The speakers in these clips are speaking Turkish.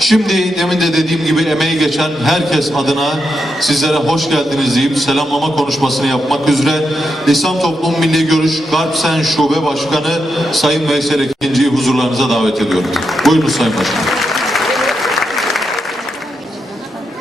Şimdi demin de dediğim gibi emeği geçen herkes adına sizlere hoş geldiniz deyip selamlama konuşmasını yapmak üzere İslam Toplum Milli Görüş Garpsen Şube Başkanı Sayın Veysel Ekinci'yi huzurlarınıza davet ediyorum. Buyurun Sayın Başkanım.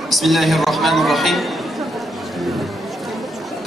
Bismillahirrahmanirrahim.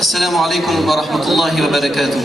Esselamu Aleyküm ve Rahmetullahi ve Berekatuhu.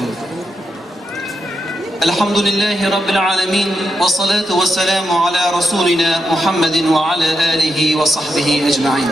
الحمد لله رب العالمين والصلاة والسلام على رسولنا محمد وعلى آله وصحبه أجمعين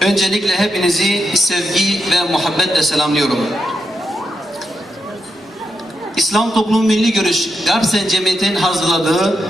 Öncelikle hepinizi sevgi ve muhabbetle selamlıyorum. İslam Toplumu Milli Görüş Garpsen Cemiyeti'nin hazırladığı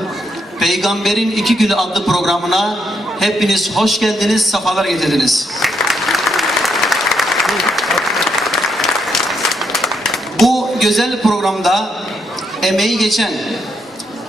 Peygamberin İki Gülü adlı programına hepiniz hoş geldiniz, sefalar getirdiniz. Güzel programda emeği geçen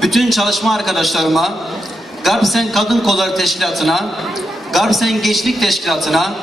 bütün çalışma arkadaşlarıma, Garpsen Kadın Kolları Teşkilatı'na, Garpsen Gençlik Teşkilatı'na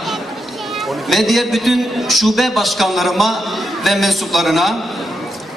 ve diğer bütün şube başkanlarıma ve mensuplarına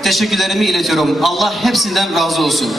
teşekkürlerimi iletiyorum. Allah hepsinden razı olsun.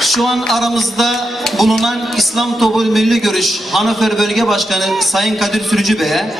Şu an aramızda bulunan İslam Toplum Milli Görüş Hanafer Bölge Başkanı Sayın Kadir Sürücü Bey'e,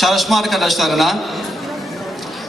çalışma arkadaşlarına,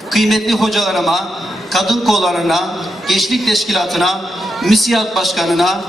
kıymetli hocalarıma, kadın kollarına, gençlik teşkilatına, müsiyat başkanına,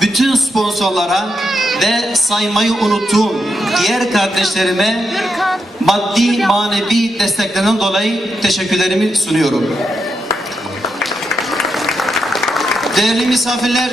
bütün sponsorlara ve saymayı unuttuğum diğer kardeşlerime maddi manevi desteklerinden dolayı teşekkürlerimi sunuyorum. Değerli misafirler,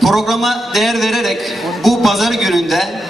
programa değer vererek bu pazar gününde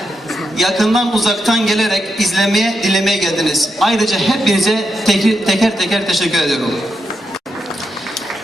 yakından uzaktan gelerek izlemeye, dinlemeye geldiniz. Ayrıca hepinize teker teker, teker teşekkür ediyorum.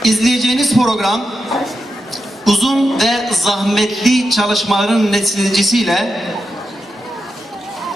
İzleyeceğiniz program uzun ve zahmetli çalışmaların neticesiyle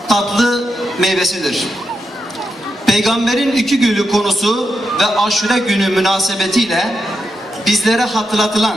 tatlı meyvesidir. Peygamberin iki gülü konusu ve aşure günü münasebetiyle bizlere hatırlatılan,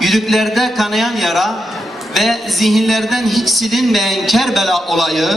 yüreklerde kanayan yara ve zihinlerden hiç silinmeyen Kerbela olayı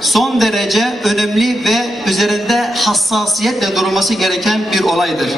son derece önemli ve üzerinde hassasiyetle durulması gereken bir olaydır.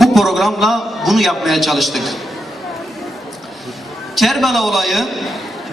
Bu programla bunu yapmaya çalıştık. Kerbela olayı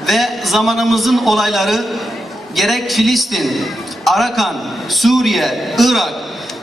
ve zamanımızın olayları gerek Filistin, Arakan, Suriye, Irak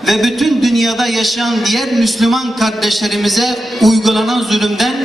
ve bütün dünyada yaşayan diğer Müslüman kardeşlerimize uygulanan zulümden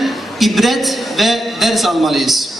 ibret ve ders almalıyız.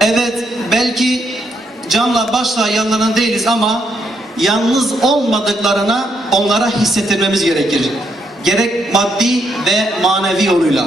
Evet belki canla başla yanlarında değiliz ama yalnız olmadıklarına onlara hissettirmemiz gerekir. Gerek maddi ve manevi yoluyla.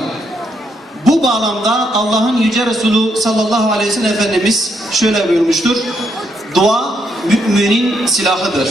Bu bağlamda Allah'ın Yüce Resulü sallallahu aleyhi ve sellem Efendimiz şöyle buyurmuştur. Dua müminin silahıdır.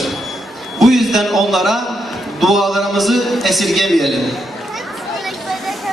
Bu yüzden onlara dualarımızı esirgemeyelim.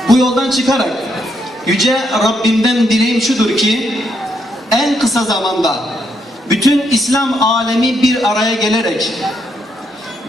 Bu yoldan çıkarak Yüce Rabbimden dileğim şudur ki en kısa zamanda bütün İslam alemi bir araya gelerek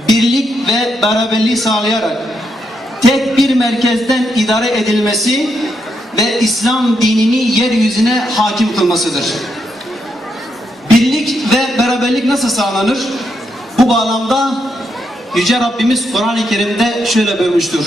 birlik ve beraberliği sağlayarak tek bir merkezden idare edilmesi ve İslam dinini yeryüzüne hakim kılmasıdır. Birlik ve beraberlik nasıl sağlanır? Bu bağlamda Yüce Rabbimiz Kur'an-ı Kerim'de şöyle buyurmuştur.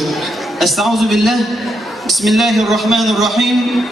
Estaizu billah. Bismillahirrahmanirrahim.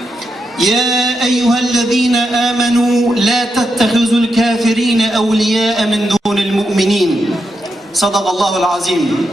يا أيها الذين آمنوا لا تتخذوا الكافرين أولياء من دون المؤمنين صدق الله العظيم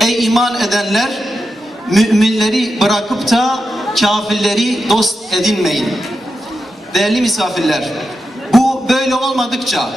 Ey iman edenler müminleri bırakıp da kafirleri dost edinmeyin. Değerli misafirler, bu böyle olmadıkça,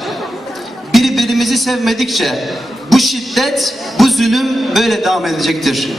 birbirimizi sevmedikçe bu şiddet, bu zulüm böyle devam edecektir.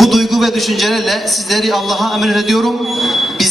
Bu duygu ve düşüncelerle sizleri Allah'a emanet ediyorum.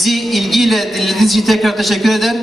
Bizi ilgiyle dinlediğiniz için tekrar teşekkür eder.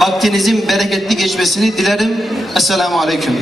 Vaktinizin bereketli geçmesini dilerim. Esselamu Aleyküm.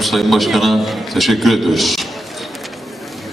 Sayın Başkan'a teşekkür ediyoruz.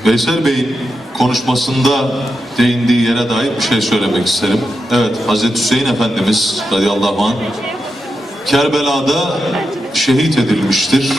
Veysel Bey'in konuşmasında değindiği yere dair bir şey söylemek isterim. Evet, Hazreti Hüseyin Efendimiz radıyallahu anh Kerbela'da şehit edilmiştir.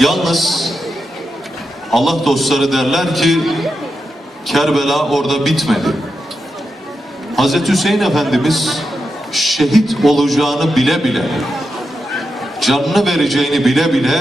Yalnız Allah dostları derler ki Kerbela orada bitmedi. Hazreti Hüseyin Efendimiz şehit olacağını bile bile canını vereceğini bile bile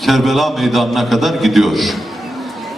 Kerbela meydanına kadar gidiyor.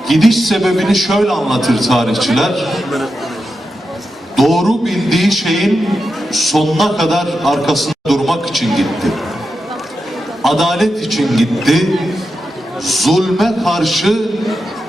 gidiş sebebini şöyle anlatır tarihçiler. Doğru bildiği şeyin sonuna kadar arkasında durmak için gitti. Adalet için gitti. Zulme karşı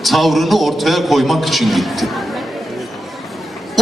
tavrını ortaya koymak için gitti.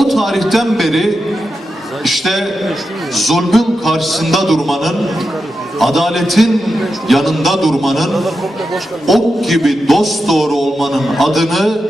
O tarihten beri işte zulmün karşısında durmanın, adaletin yanında durmanın, ok gibi dost doğru olmanın adını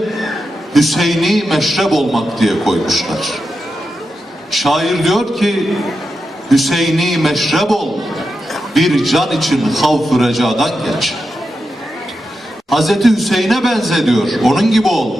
Hüseyini meşrep olmak diye koymuşlar. Şair diyor ki Hüseyini meşrep ol bir can için havf recadan geç. Hazreti Hüseyin'e benze diyor. Onun gibi ol.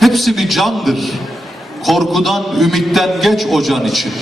Hepsi bir candır. Korkudan, ümitten geç o can için.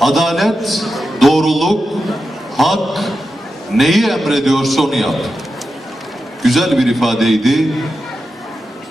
Adalet, doğruluk, hak neyi emrediyorsa onu yap. Güzel bir ifadeydi.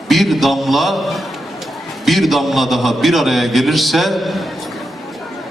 Bir damla bir damla daha bir araya gelirse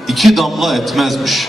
iki damla etmezmiş.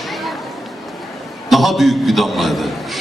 Daha büyük bir damla edermiş.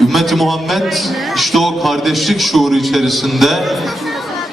Ümmeti Muhammed işte o kardeşlik şuuru içerisinde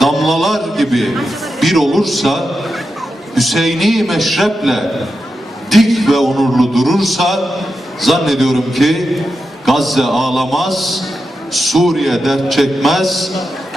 damlalar gibi bir olursa Hüseyini meşreple dik ve onurlu durursa zannediyorum ki Gazze ağlamaz, Suriye dert çekmez,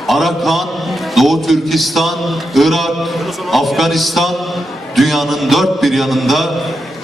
Arakan, Doğu Türkistan, Irak, Afganistan dünyanın dört bir yanında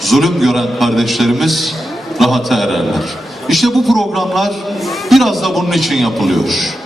zulüm gören kardeşlerimiz rahata ererler. İşte bu programlar biraz da bunun için yapılıyor.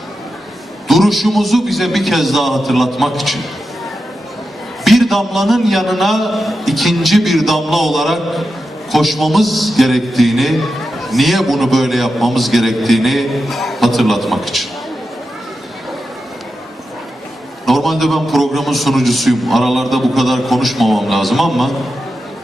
Duruşumuzu bize bir kez daha hatırlatmak için. Damlanın yanına ikinci bir damla olarak koşmamız gerektiğini, niye bunu böyle yapmamız gerektiğini hatırlatmak için. Normalde ben programın sunucusuyum. Aralarda bu kadar konuşmamam lazım ama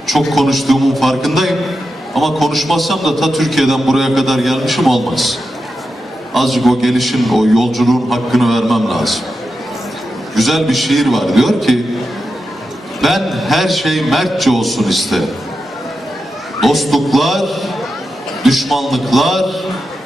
çok konuştuğumun farkındayım. Ama konuşmazsam da ta Türkiye'den buraya kadar gelmişim olmaz. Azıcık o gelişin, o yolculuğun hakkını vermem lazım. Güzel bir şiir var. Diyor ki her şey mertçe olsun isterim. Dostluklar, düşmanlıklar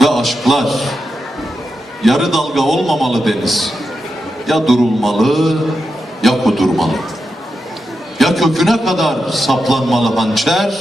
ve aşklar. Yarı dalga olmamalı deniz. Ya durulmalı ya kudurmalı. Ya köküne kadar saplanmalı hançer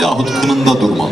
yahut kınında durmalı.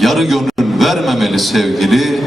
Yarı gönül vermemeli sevgili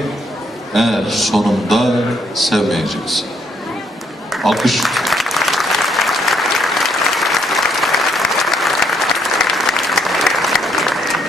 eğer sonunda sevmeyeceksin. Alkış.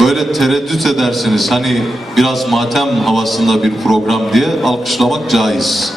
Böyle tereddüt edersiniz hani biraz matem havasında bir program diye alkışlamak caiz.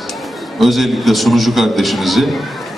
Özellikle sunucu kardeşinizi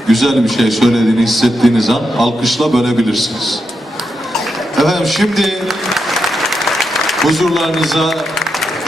güzel bir şey söylediğini hissettiğiniz an alkışla bölebilirsiniz. Efendim şimdi huzurlarınıza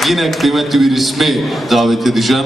yine kıymetli bir ismi davet edeceğim.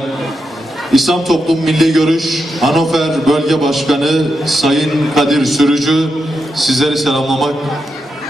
İslam Toplum Milli Görüş Hanover Bölge Başkanı Sayın Kadir Sürücü sizleri selamlamak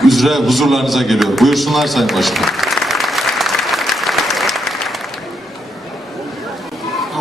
üzere huzurlarınıza geliyor. Buyursunlar Sayın Başkan.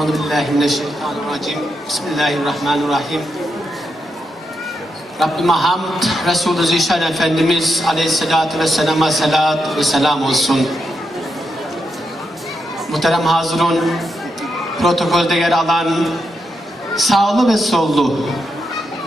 Euzu billahi mineşşeytanirracim. Bismillahirrahmanirrahim. Rabbime hamd, Resulü Zişan Efendimiz Aleyhisselatü Vesselam'a selat ve selam olsun. Muhterem Hazırun, protokolde yer alan sağlı ve sollu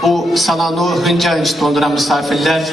bu salonu hınca hınç dolduran misafirler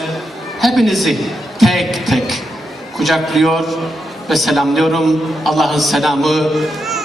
hepinizi tek tek kucaklıyor ve selamlıyorum. Allah'ın selamı,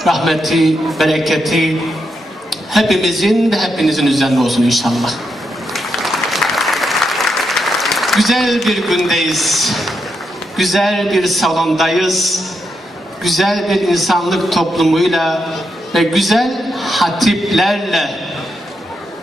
rahmeti, bereketi hepimizin ve hepinizin üzerinde olsun inşallah. Güzel bir gündeyiz. Güzel bir salondayız. Güzel bir insanlık toplumuyla ve güzel hatiplerle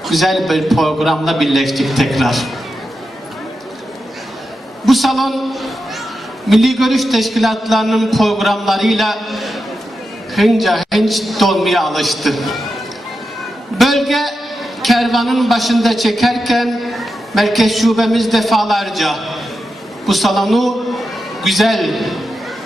güzel bir programla birleştik tekrar. Bu salon Milli Görüş Teşkilatlarının programlarıyla hınca hınç dolmaya alıştı. Bölge kervanın başında çekerken merkez şubemiz defalarca bu salonu güzel,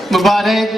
mübarek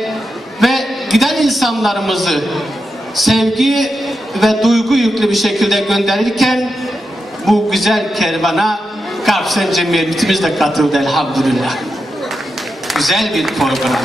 ve giden insanlarımızı sevgi ve duygu yüklü bir şekilde gönderirken bu güzel kervana Garpsen Cemiyetimiz de katıldı elhamdülillah. Güzel bir program,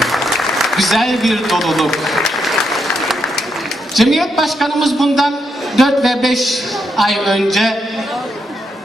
güzel bir doluluk. Cemiyet başkanımız bundan 4 ve 5 ay önce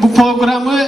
bu programı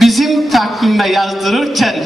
bizim takvime yazdırırken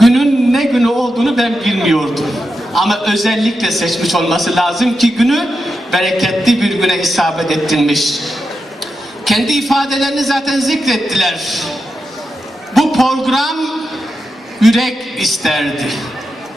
günün ne günü olduğunu ben bilmiyordum. Ama özellikle seçmiş olması lazım ki günü bereketli bir güne isabet ettirmiş. Kendi ifadelerini zaten zikrettiler. Bu program yürek isterdi.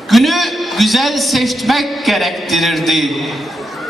Günü güzel seçmek gerektirirdi.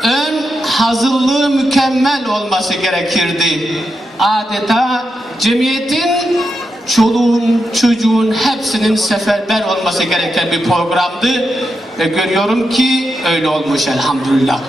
Ön hazırlığı mükemmel olması gerekirdi. Adeta cemiyetin çoluğun, çocuğun hepsinin seferber olması gereken bir programdı. Ve görüyorum ki öyle olmuş elhamdülillah.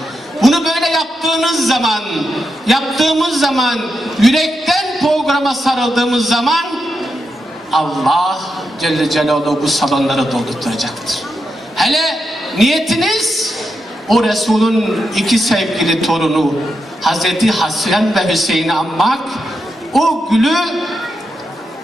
Bunu böyle yaptığınız zaman, yaptığımız zaman, yürekten programa sarıldığımız zaman Allah Celle Celaluhu bu salonları dolduracaktır. Hele niyetiniz o Resul'ün iki sevgili torunu Hazreti Hasan ve Hüseyin'i anmak, o gülü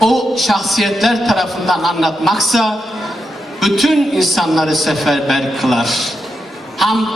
o şahsiyetler tarafından anlatmaksa bütün insanları seferber kılar. Hamd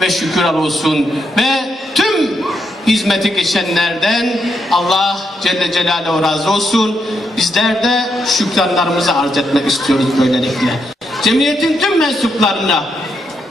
ve şükürler olsun ve tüm hizmeti geçenlerden Allah Celle Celaluhu razı olsun. Bizler de şükranlarımızı arz etmek istiyoruz böylelikle. Cemiyetin tüm mensuplarına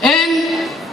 en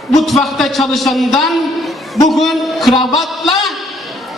mutfakta çalışanından bugün kravatla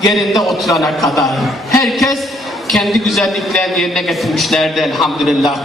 yerinde oturana kadar herkes kendi güzelliklerini yerine getirmişlerdi elhamdülillah.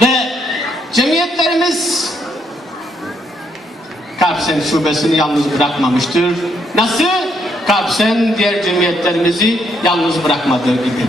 Ve cemiyetlerimiz Kapsen şubesini yalnız bırakmamıştır. Nasıl? Kapsen diğer cemiyetlerimizi yalnız bırakmadığı gibi.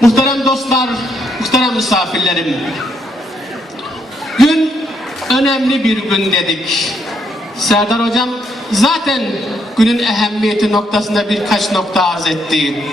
Muhterem dostlar, muhterem misafirlerim. Gün önemli bir gün dedik. Serdar Hocam zaten günün ehemmiyeti noktasında birkaç nokta arz etti.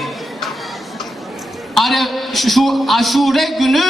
Hani şu aşure günü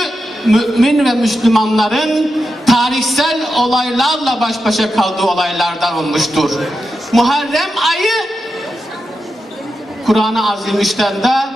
mümin ve Müslümanların tarihsel olaylarla baş başa kaldığı olaylardan olmuştur. Muharrem ayı Kur'an-ı Azimüşşan'da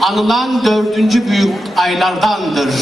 anılan dördüncü büyük aylardandır.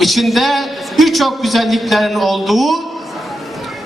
İçinde birçok güzelliklerin olduğu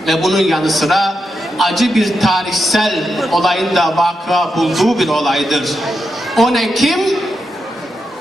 ve bunun yanı sıra acı bir tarihsel olayın da vaka bulduğu bir olaydır. 10 Ekim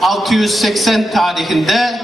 680 tarihinde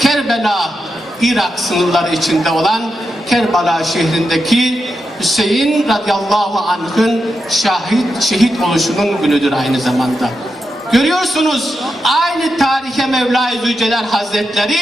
Kerbela Irak sınırları içinde olan Kerbala şehrindeki Hüseyin radıyallahu anh'ın şahit şehit oluşunun günüdür aynı zamanda. Görüyorsunuz aynı tarihe Mevla-i Zülcelal Hazretleri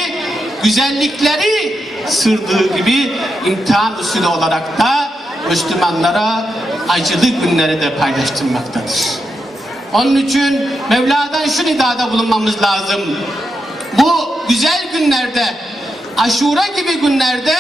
güzellikleri sırdığı gibi imtihan usulü olarak da Müslümanlara acılı günleri de paylaştırmaktadır. Onun için Mevla'dan şu nidada bulunmamız lazım. Bu güzel günlerde, aşure gibi günlerde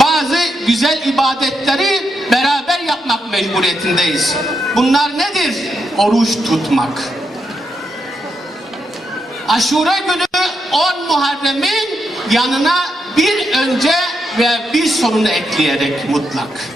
bazı güzel ibadetleri beraber yapmak mecburiyetindeyiz. Bunlar nedir? Oruç tutmak. Aşure günü 10 Muharrem'in yanına bir önce ve bir sonunu ekleyerek mutlak.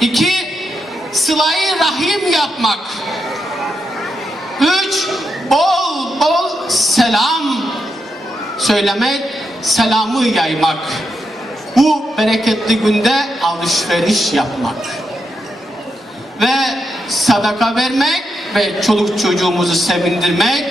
İki, sılayı rahim yapmak. Üç, bol bol selam söylemek, selamı yaymak. Bu bereketli günde alışveriş yapmak. Ve sadaka vermek ve çoluk çocuğumuzu sevindirmek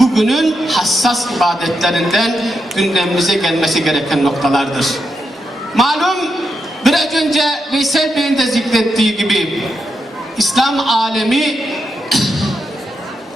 bugünün hassas ibadetlerinden gündemimize gelmesi gereken noktalardır. Malum biraz önce Veysel Bey'in de zikrettiği gibi İslam alemi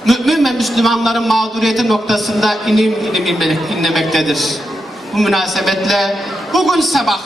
mümin ve Müslümanların mağduriyeti noktasında inim inim inlemektedir. Bu münasebetle bugün sabah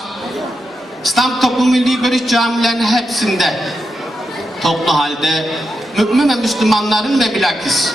İslam Toplum Milli Görüş camilerinin hepsinde toplu halde mümin ve Müslümanların ve bilakis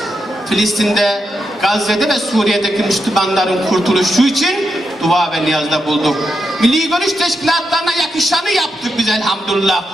Filistin'de, Gazze'de ve Suriye'deki Müslümanların kurtuluşu için dua ve niyazda bulduk. Milli Görüş Teşkilatlarına yakışanı yaptık biz elhamdülillah.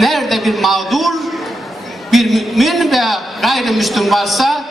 Nerede bir mağdur, bir mümin veya gayrimüslim varsa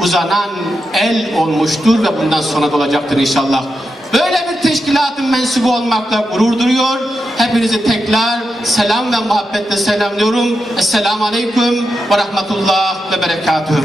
uzanan el olmuştur ve bundan sonra da olacaktır inşallah. Böyle bir teşkilatın mensubu olmakla gurur duyuyor. Hepinizi tekrar selam ve muhabbetle selamlıyorum. Esselamu Aleyküm ve Rahmetullah ve Berekatuhu.